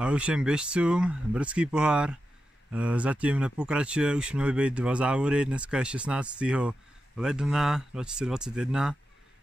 Ale už jen běžcům, brdský pohár, eh, zatím nepokračuje, už měly být dva závody, dneska je 16. ledna 2021,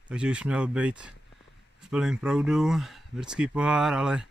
takže už měl být v plném proudu brdský pohár, ale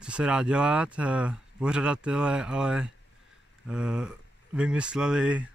co se dá dělat, eh, pořadatelé ale eh, vymysleli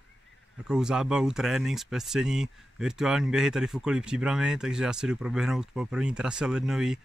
takovou zábavu, trénink, zpestření, virtuální běhy tady v okolí Příbramy, takže já si jdu proběhnout po první trase lednový.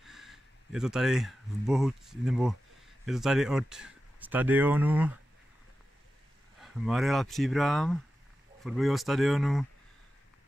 Je to tady v Bohu, nebo je to tady od stadionu Mariela Příbram, fotbalového stadionu,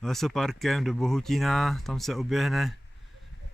lesoparkem do Bohutína, tam se oběhne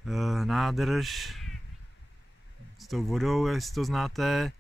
e, nádrž s tou vodou, jestli to znáte,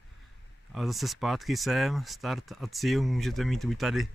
a zase zpátky sem, start a cíl můžete mít buď tady,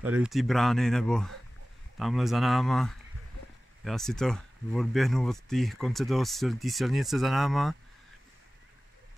tady u té brány nebo tamhle za náma. Já si to odběhnu od té konce té silnice za náma.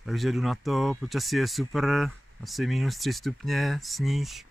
Takže jdu na to, počasí je super, asi minus 3 stupně, sníh,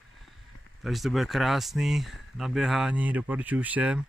takže to bude krásný naběhání, doporučuji všem.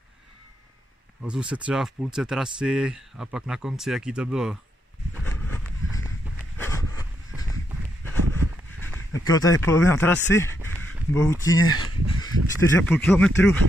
Ozvu se třeba v půlce trasy a pak na konci, jaký to bylo. Tak jo, tady polovina trasy, Bohutíně 4,5 km.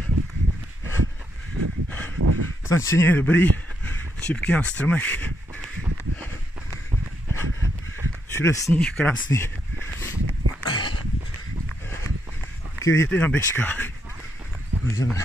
Značení je dobrý, šipky na stromech. Všude sníh krásný. Taky vidět i na běžkách. Můžeme.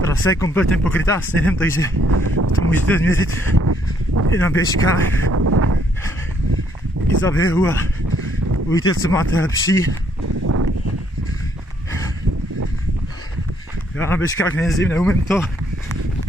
Trasa je kompletně pokrytá sněhem, takže to můžete změřit i na běžkách, i za běhu a uvidíte, co máte lepší. Já na běžkách nejezdím, neumím to,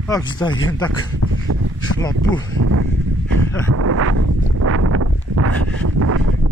takže tady jen tak šlapu.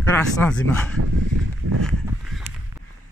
Krásná zima.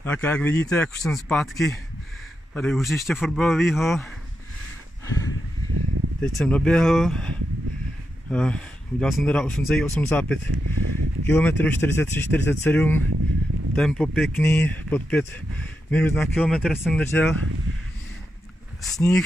Tak jak vidíte, jak už jsem zpátky tady u hřiště fotbalového. Teď jsem doběhl, udělal jsem teda 8,85 km 43-47, tempo pěkný, pod 5 minut na kilometr jsem držel. Sníh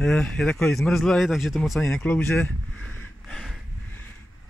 je, je takový zmrzlej, takže to moc ani neklouže.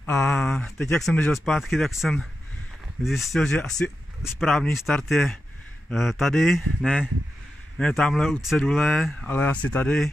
A teď jak jsem držel zpátky, tak jsem zjistil, že asi správný start je eh, tady, ne ne tamhle u cedule, ale asi tady.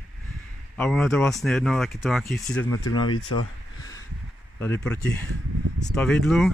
A ono je to vlastně jedno, tak je to nějakých 30 metrů navíc, co tady proti stavidlu.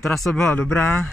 Trasa byla dobrá,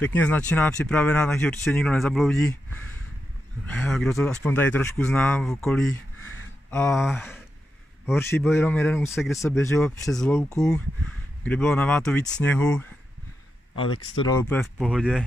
pěkně značená, připravená, takže určitě nikdo nezabloudí. Kdo to aspoň tady trošku zná v okolí. A horší byl jenom jeden úsek, kde se běželo přes louku, kde bylo naváto víc sněhu, ale tak se to dalo úplně v pohodě.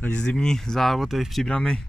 Takže zimní závod tady v Příbrami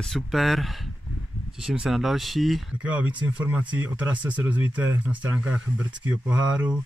super. Těším se na další. Tak jo, víc informací o trase se dozvíte na stránkách Brdského poháru.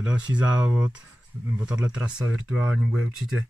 Další závod, nebo tahle trasa virtuální bude určitě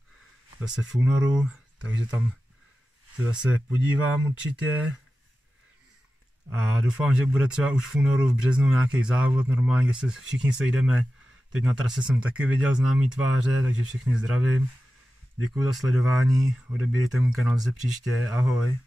zase v únoru, takže tam se zase podívám určitě. A doufám, že bude třeba už v únoru, v březnu nějaký závod normálně, kde se všichni sejdeme. Teď na trase jsem taky viděl známý tváře, takže všechny zdravím. Děkuji za sledování, odebírejte můj kanál ze příště, ahoj.